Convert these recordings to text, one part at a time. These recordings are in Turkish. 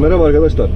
Merhaba arkadaşlar. Ee,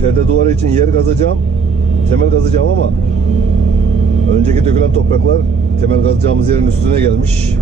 perde duvarı için yer kazacağım. Temel kazacağım ama önceki dökülen topraklar temel kazacağımız yerin üstüne gelmiş.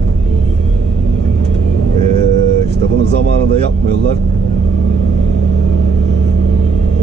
Ee, işte bunu zamanında yapmıyorlar.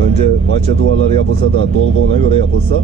Önce bahçe duvarları yapılsa da dolgu ona göre yapılsa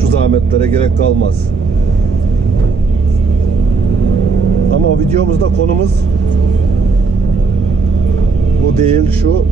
şu zahmetlere gerek kalmaz. Ama videomuzda konumuz değil şu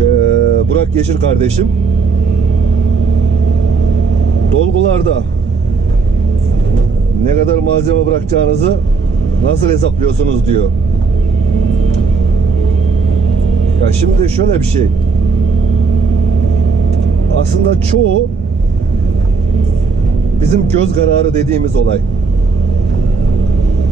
eee, Burak Yeşil kardeşim dolgularda ne kadar malzeme bırakacağınızı nasıl hesaplıyorsunuz diyor. Ya şimdi şöyle bir şey. Aslında çoğu bizim göz kararı dediğimiz olay.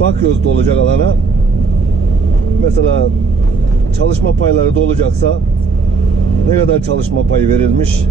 Bakıyoruz dolacak alana. Mesela çalışma payları dolacaksa ne kadar çalışma payı verilmiş?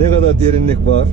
Ne kadar derinlik var?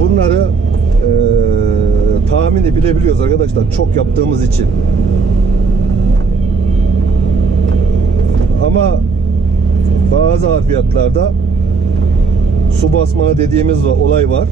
Bunları eee tahmini bilebiliyoruz arkadaşlar çok yaptığımız için. Ama bazı harfiyatlarda su basmanı dediğimiz olay var.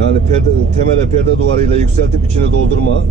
Yani perde, temele perde duvarıyla yükseltip içini doldurma.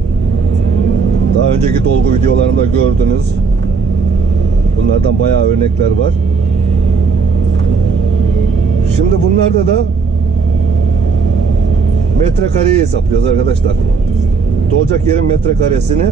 Daha önceki dolgu videolarımda gördünüz. Bunlardan bayağı örnekler var. Şimdi bunlarda da metrekareyi hesaplıyoruz arkadaşlar. Dolacak yerin metrekaresini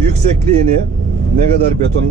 yüksekliğini ne kadar beton e,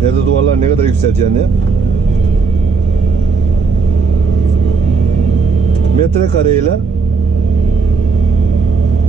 perde duvarlar ne kadar yükseleceğini metrekare ile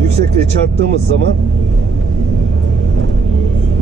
yüksekliği çarptığımız zaman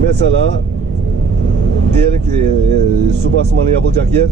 mesela diyelim ki e, su basmanı yapılacak yer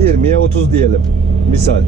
20'ye 30 diyelim misal.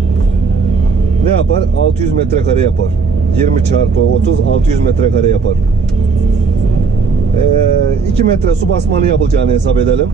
Ne yapar? 600 metrekare yapar. 20 çarpı 30 600 metrekare yapar. E, 2 metre su basmanı yapılacağını hesap edelim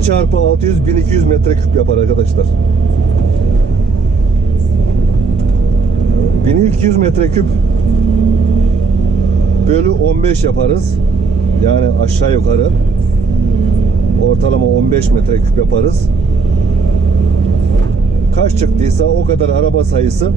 2 çarpı 600 1200 metreküp yapar arkadaşlar. 1200 metreküp bölü 15 yaparız. Yani aşağı yukarı ortalama 15 metreküp yaparız. Kaç çıktıysa o kadar araba sayısı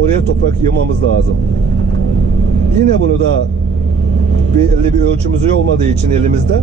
oraya toprak yığmamız lazım. Yine bunu da belli bir ölçümüz olmadığı için elimizde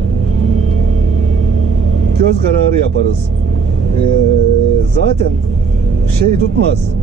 göz kararı yaparız. Ee, zaten şey tutmaz.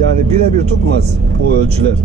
Yani birebir tutmaz bu ölçüler.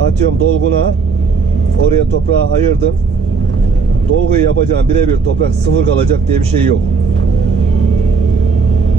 Atıyorum dolguna oraya toprağı ayırdın. Dolguyu yapacağın birebir toprak sıfır kalacak diye bir şey yok.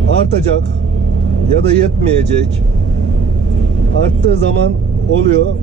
Artacak ya da yetmeyecek. Arttığı zaman oluyor.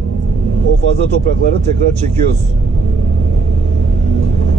O fazla toprakları tekrar çekiyoruz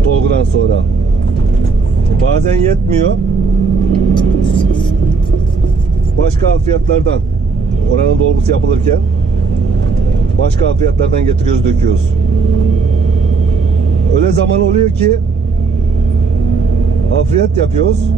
dolgudan sonra. Bazen yetmiyor. Başka fiyatlardan oranın dolgusu yapılırken başka fiyatlardan getiriyoruz döküyoruz. Öyle zaman oluyor ki hafriyat yapıyoruz.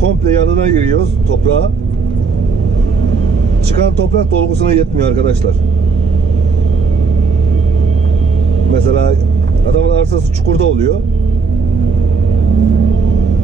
Komple yanına giriyoruz toprağa. Çıkan toprak dolgusuna yetmiyor arkadaşlar. Mesela Adamın arsası çukurda oluyor.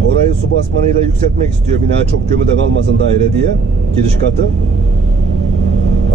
Orayı su basmanıyla yükseltmek istiyor. Bina çok gömüde kalmasın daire diye. Giriş katı.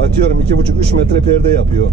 Atıyorum 2,5-3 metre perde yapıyor.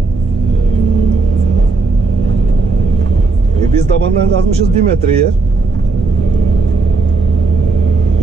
E biz tabandan kazmışız 1 metre yer.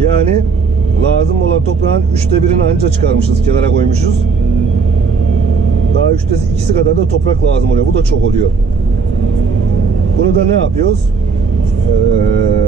Yani lazım olan toprağın üçte birini anca çıkarmışız. Kenara koymuşuz. Daha üçte ikisi kadar da toprak lazım oluyor. Bu da çok oluyor. Bunu da ne yapıyoruz? Ee,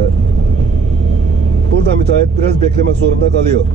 burada müteahhit biraz beklemek zorunda kalıyor.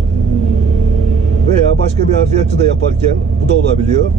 Veya başka bir harfiyatçı da yaparken bu da olabiliyor.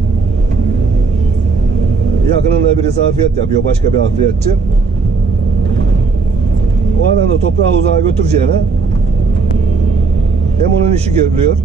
Yakınında birisi harfiyat yapıyor, başka bir harfiyatçı. O adam da toprağı uzağa götüreceğine hem onun işi görülüyor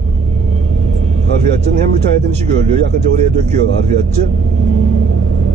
harfiyatçının hem müteahhitin işi görülüyor. Yakınca oraya döküyor harfiyatçı.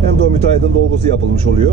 hem de o müteahhitin dolgusu yapılmış oluyor.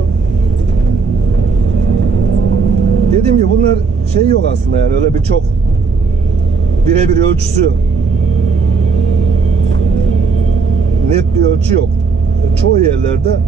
Dediğim gibi bunlar şey yok aslında yani öyle bir çok birebir ölçüsü net bir ölçü yok. Çoğu yerlerde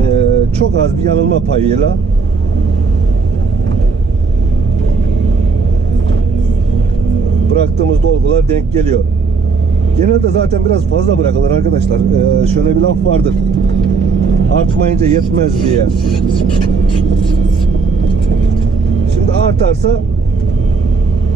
eee, çok az bir yanılma payıyla bıraktığımız dolgular denk geliyor. Genelde zaten biraz fazla bırakılır arkadaşlar. Eee, şöyle bir laf vardır. Artmayınca yetmez diye. Artarsa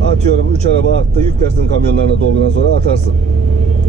atıyorum 3 araba attı yüklersin kamyonlarına dolgudan sonra atarsın.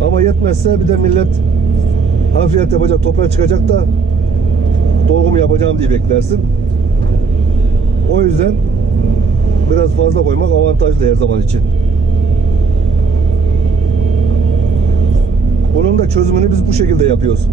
Ama yetmezse bir de millet hafriyat yapacak toprağa çıkacak da dolgumu yapacağım diye beklersin. O yüzden biraz fazla koymak avantajlı her zaman için. Bunun da çözümünü biz bu şekilde yapıyoruz.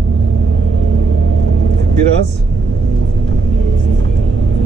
Biraz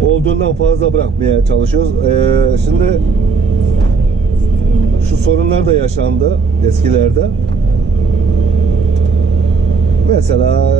olduğundan fazla bırakmaya çalışıyoruz. Ee, şimdi şu sorunlar da yaşandı eskilerde. Mesela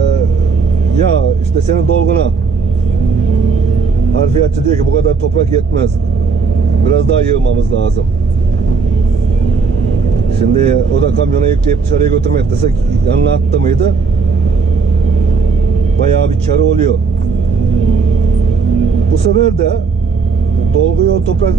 ya işte senin dolguna harfiyatçı diyor ki bu kadar toprak yetmez. Biraz daha yığmamız lazım. Şimdi o da kamyona yükleyip dışarıya götürmek desek yanına attı mıydı? Bayağı bir karı oluyor. Bu sefer de dolguyu toprak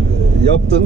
yaptın.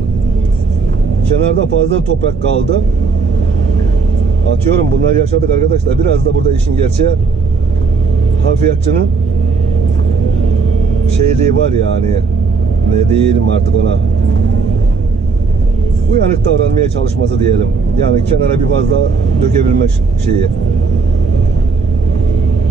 Kenarda fazla toprak kaldı. Atıyorum bunlar yaşadık arkadaşlar. Biraz da burada işin gerçeği hafriyatçının şeyliği var yani. Ne diyelim artık ona. Uyanık davranmaya çalışması diyelim. Yani kenara bir fazla dökebilme şeyi.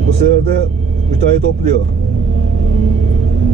Bu sefer de müteahhit topluyor.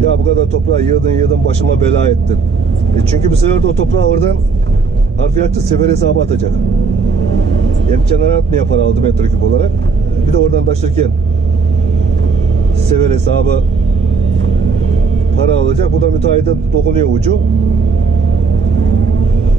Ya bu kadar toprağı yığdın yığdın başıma bela ettin. E çünkü bir sefer de o toprağı oradan harfiyatçı sefer hesabı atacak. Yani kenara atmaya para aldı metreküp olarak. Bir de oradan taşırken sever hesabı para alacak. Bu da müteahhite dokunuyor ucu.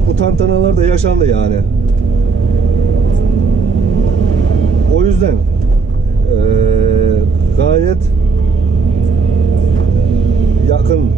Bu tantanalar da yaşandı yani. O yüzden eee, gayet yakın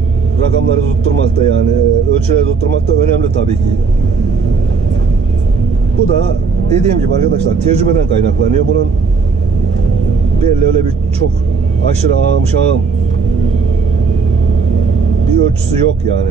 rakamları tutturmak da yani ölçüleri tutturmak da önemli tabii ki. Bu da dediğim gibi arkadaşlar tecrübeden kaynaklanıyor. Bunun belli öyle bir çok aşırı ağım şağım bir ölçüsü yok yani.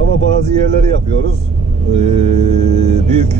Ama bazı yerleri yapıyoruz. Ee, büyük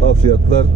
hafriyatlar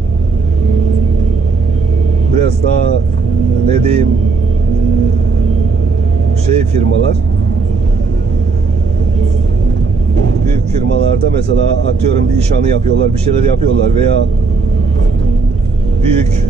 biraz daha ne diyeyim şey firmalar. Büyük firmalarda mesela atıyorum bir işhanı yapıyorlar bir şeyler yapıyorlar veya büyük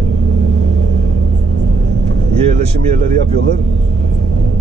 yerleşim yerleri yapıyorlar.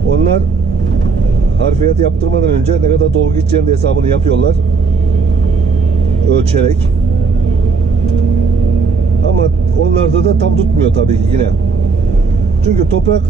Onlar harfiyat yaptırmadan önce ne kadar dolgu gideceğini de hesabını yapıyorlar ölçerek ama onlarda da tam tutmuyor tabii ki yine. Çünkü toprak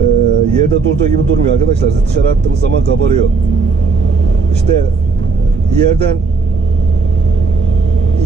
e, yerde durduğu gibi durmuyor arkadaşlar. Dışarı attığınız zaman kabarıyor. İşte yerden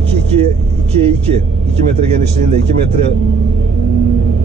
2 2 2'ye 2 2 metre genişliğinde 2 metre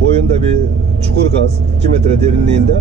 boyunda bir çukur kaz 2 metre derinliğinde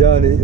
yani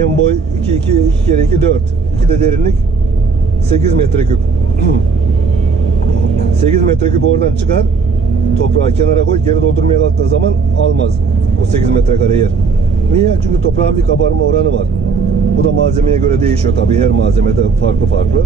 en boy 2 2 2 kere 2 4 2 de derinlik 8 metreküp 8 metreküp oradan çıkar toprağı kenara koy geri doldurmaya kalktığın zaman almaz o 8 metrekare yer. Niye? Çünkü toprağın bir kabarma oranı var. Bu da malzemeye göre değişiyor tabii her malzemede farklı farklı.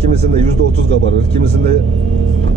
Kimisinde %30 kabarır, kimisinde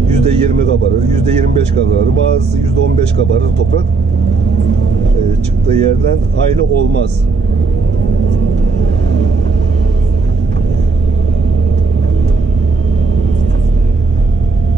%20 kabarır, %25 kabarır, bazı %15 kabarır toprak. Ee, çıktığı yerden aynı olmaz.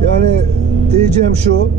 Yani diyeceğim şu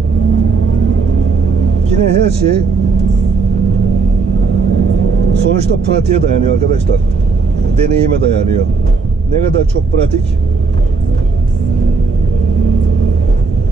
yine her şey sonuçta pratiğe dayanıyor arkadaşlar. Deneyime dayanıyor. Ne kadar çok pratik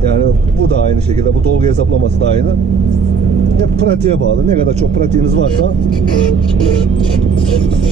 yani bu da aynı şekilde bu dolgu hesaplaması da aynı. pratiğe bağlı. Ne kadar çok pratiğiniz varsa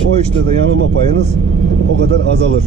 o işte de yanılma payınız o kadar azalır.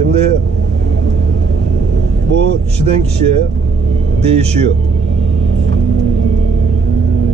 Şimdi bu kişiden kişiye değişiyor.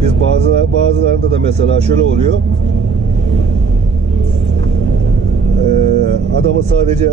Biz bazı bazılarında da mesela şöyle oluyor. Ee, adamı sadece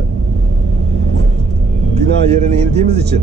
bina yerine indiğimiz için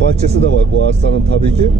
bahçesi de var bu arsanın tabii ki.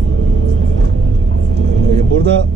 Ee, burada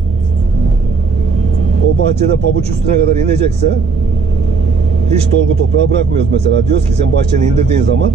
o bahçede pabuç üstüne kadar inecekse hiç dolgu toprağı bırakmıyoruz mesela. Diyoruz ki sen bahçeni indirdiğin zaman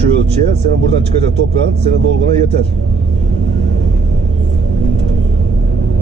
şu ölçüye senin buradan çıkacak toprağın senin dolguna yeter.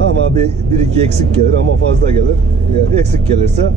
Ama bir, bir iki eksik gelir ama fazla gelir. Eğer eksik gelirse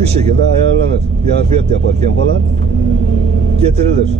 bir şekilde ayarlanır. Bir harfiyat yaparken falan getirilir.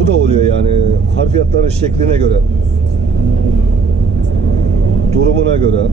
Bu da oluyor yani harfiyatların şekline göre durumuna göre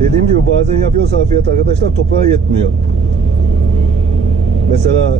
Dediğim gibi bazen yapıyorsa afiyet arkadaşlar toprağa yetmiyor. Mesela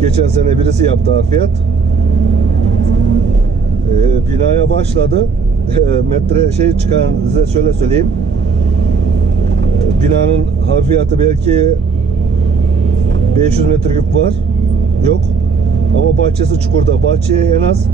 geçen sene birisi yaptı afiyet. Ee, binaya başladı. Metre şey çıkan size şöyle söyleyeyim. Ee, Binanın harfiyatı belki 500 metreküp var. Yok. Ama bahçesi çukurda. Bahçeye en az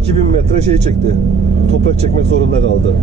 2000 metre şey çekti. Toprak çekmek zorunda kaldı.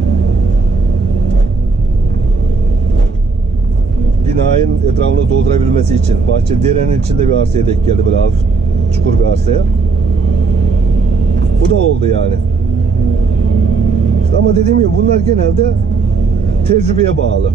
Binanın etrafını doldurabilmesi için. Bahçe derenin içinde bir arsaya denk geldi böyle hafif çukur bir arsaya. Bu da oldu yani. İşte ama dediğim gibi bunlar genelde tecrübeye bağlı.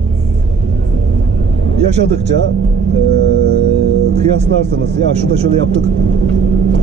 Yaşadıkça eee kıyaslarsınız. Ya şurada şöyle yaptık,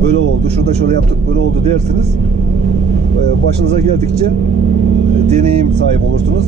böyle oldu. Şurada şöyle yaptık, böyle oldu dersiniz. Eee, başınıza geldikçe e, deneyim sahip olursunuz.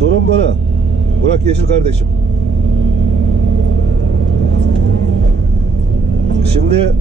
Durum böyle. Yeşil kardeşim. Şimdi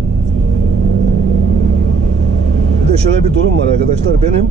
bir de şöyle bir durum var arkadaşlar. Benim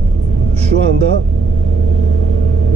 şu anda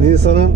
Nisan'ın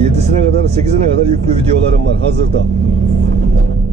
7'sine kadar 8'ine kadar yüklü videolarım var hazırda.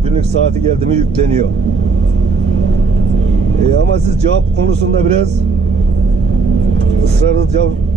Günlük saati geldi mi yükleniyor. E, ama siz cevap konusunda biraz ısrarlı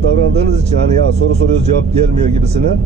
davrandığınız için hani ya soru soruyoruz cevap gelmiyor gibisine.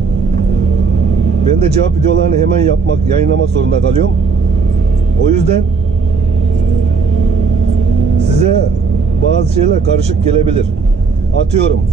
Ben de cevap videolarını hemen yapmak, yayınlamak zorunda kalıyorum. O yüzden size bazı şeyler karışık gelebilir. Atıyorum.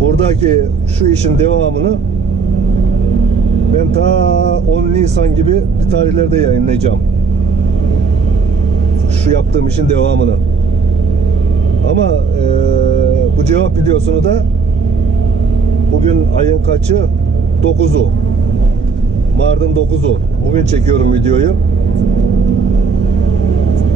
Buradaki şu işin devamını ben ta 10 Nisan gibi bir tarihlerde yayınlayacağım. Şu yaptığım işin devamını. Ama eee, bu cevap videosunu da bugün ayın kaçı? 9'u. Mardin 9'u. Bugün çekiyorum videoyu.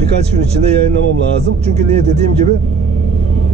Birkaç gün içinde yayınlamam lazım. Çünkü niye dediğim gibi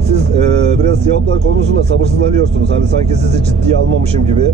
siz eee, biraz cevaplar konusunda sabırsızlanıyorsunuz. Hani sanki sizi ciddiye almamışım gibi.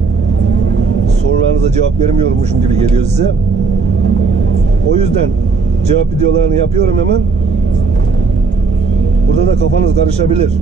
Sorularınıza cevap vermiyormuşum gibi geliyor size. O yüzden cevap videolarını yapıyorum hemen. Burada da kafanız karışabilir.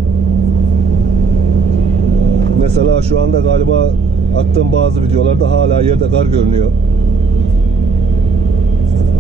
Mesela şu anda galiba attığım bazı videolarda hala yerde kar görünüyor.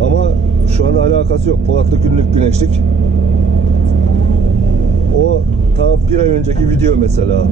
Ama şu anda alakası yok. Polatlı günlük güneşlik. O ta bir ay önceki video mesela.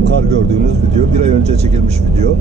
O kar gördüğünüz video. Bir ay önce çekilmiş video.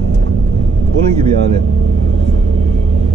Bunun gibi yani.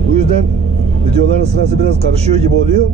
Bu yüzden videoların sırası biraz karışıyor gibi oluyor.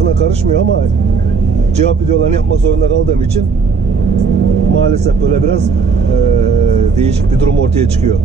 Aslında karışmıyor ama cevap videolarını yapmak zorunda kaldığım için maalesef böyle biraz e, değişik bir durum ortaya çıkıyor.